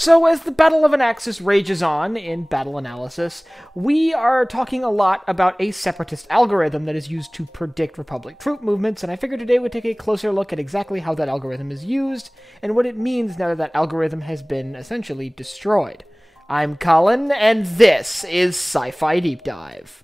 So, as the Battle of Anaxes rages on in Battle Analysis, we are talking a lot about a separatist algorithm that is used to predict Republic troop movements, and I figured today we'd take a closer look at exactly how that algorithm is used and what it means now that that algorithm has been essentially destroyed. I'm Colin, and this is Sci Fi Deep Dive.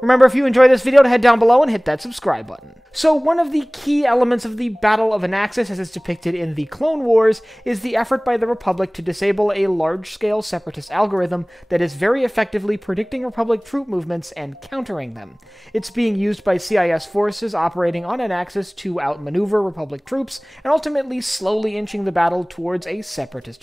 Remember, if you enjoyed this video, to head down below and hit that subscribe button. So one of the key elements of the Battle of Anaxes, as it's depicted in the Clone Wars, is the effort by the Republic to disable a large-scale separatist algorithm that is very effectively predicting Republic troop movements and countering them. It's being used by CIS forces operating on Anaxes to outmaneuver Republic troops, and ultimately slowly inching the battle towards a separatist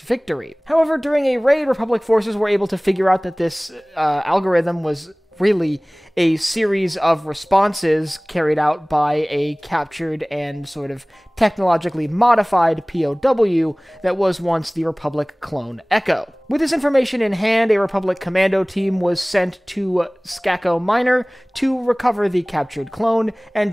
victory. However, during a raid, Republic forces were able to figure out that this uh, algorithm was really a series of responses carried out by a captured and sort of technologically modified POW that was once the Republic clone Echo. With this information in hand, a Republic commando team was sent to Skako Minor to recover the captured clone and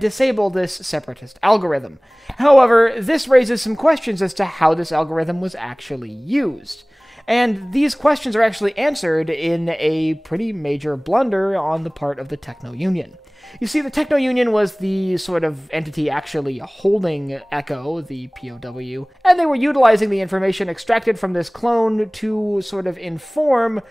disable this separatist algorithm. However, this raises some questions as to how this algorithm was actually used. And these questions are actually answered in a pretty major blunder on the part of the Techno Union. You see, the Techno Union was the sort of entity actually holding Echo, the POW, and they were utilizing the information extracted from this clone to sort of inform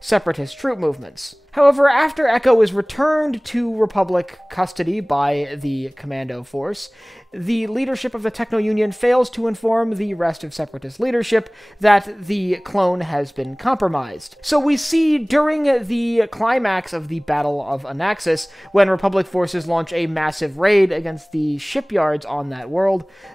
separatist troop movements. However, after Echo is returned to Republic custody by the Commando Force, the leadership of the Techno Union fails to inform the rest of Separatist leadership that the clone has been compromised. So we see during the climax of the Battle of Anaxes, when Republic forces launch a massive raid against the shipyards on that world,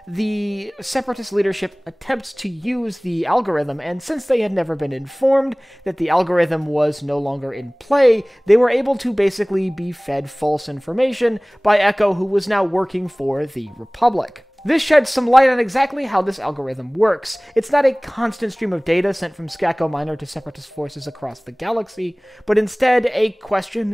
the Separatist leadership attempts to use the algorithm, and since they had never been informed that the algorithm was no longer in play, they were able to basically be fed false information by Echo, who was now working for the Republic. This sheds some light on exactly how this algorithm works. It's not a constant stream of data sent from Skako Minor to separatist forces across the galaxy, but instead a question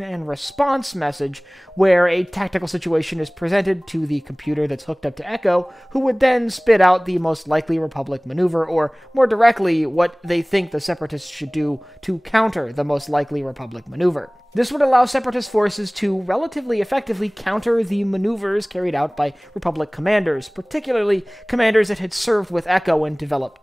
and response message where a tactical situation is presented to the computer that's hooked up to Echo, who would then spit out the most likely Republic maneuver, or more directly, what they think the separatists should do to counter the most likely Republic maneuver. This would allow separatist forces to relatively effectively counter the maneuvers carried out by Republic commanders, particularly commanders that had served with Echo and developed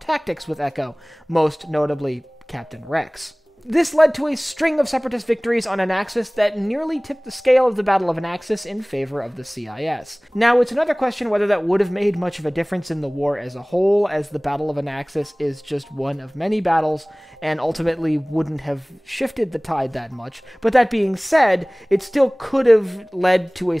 tactics with Echo, most notably Captain Rex. This led to a string of separatist victories on Anaxes that nearly tipped the scale of the Battle of Anaxes in favor of the CIS. Now, it's another question whether that would have made much of a difference in the war as a whole, as the Battle of Anaxes is just one of many battles, and ultimately wouldn't have shifted the tide that much. But that being said, it still could have led to a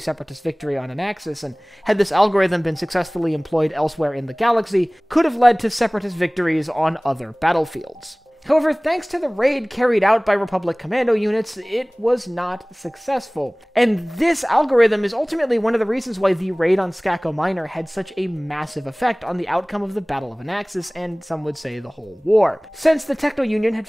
separatist victory on Anaxes, and had this algorithm been successfully employed elsewhere in the galaxy, could have led to separatist victories on other battlefields. However, thanks to the raid carried out by Republic commando units, it was not successful. And this algorithm is ultimately one of the reasons why the raid on Skako Minor had such a massive effect on the outcome of the Battle of Anaxes, and some would say the whole war. Since the Techno Union had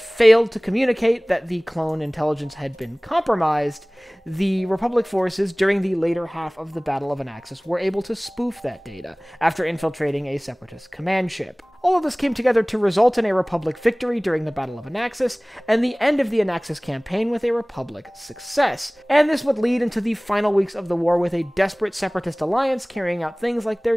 failed to communicate that the clone intelligence had been compromised, the Republic forces during the later half of the Battle of Anaxes were able to spoof that data after infiltrating a separatist command ship. All of this came together to result in a Republic victory during the Battle of Anaxes, and the end of the Anaxes campaign with a Republic success. And this would lead into the final weeks of the war with a desperate separatist alliance carrying out things like their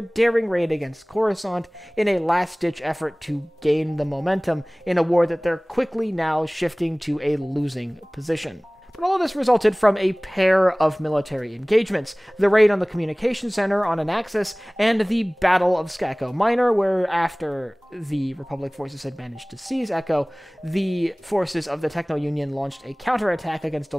daring raid against Coruscant in a last-ditch effort to gain the momentum in a war that they're quickly now shifting to a losing position. But all of this resulted from a pair of military engagements the raid on the communication center on Anaxes, and the Battle of Skako Minor, where after the Republic forces had managed to seize Echo, the forces of the Techno Union launched a counterattack against a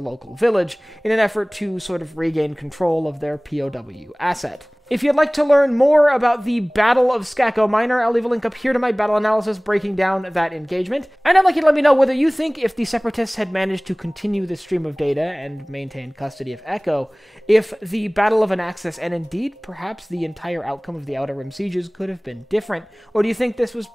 local village in an effort to sort of regain control of their POW asset. If you'd like to learn more about the Battle of Skako Minor, I'll leave a link up here to my battle analysis breaking down that engagement. And I'd like you to let me know whether you think if the Separatists had managed to continue the stream of data and maintain custody of Echo, if the Battle of Anaxes and indeed perhaps the entire outcome of the Outer Rim sieges could have been different, or do you think this was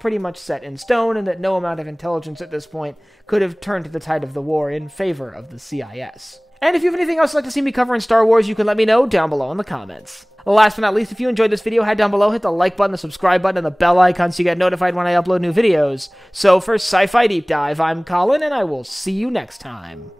pretty much set in stone and that no amount of intelligence at this point could have turned the tide of the war in favor of the CIS? And if you have anything else you'd like to see me cover in Star Wars, you can let me know down below in the comments. Last but not least, if you enjoyed this video, head down below, hit the like button, the subscribe button, and the bell icon so you get notified when I upload new videos. So for Sci-Fi Deep Dive, I'm Colin, and I will see you next time.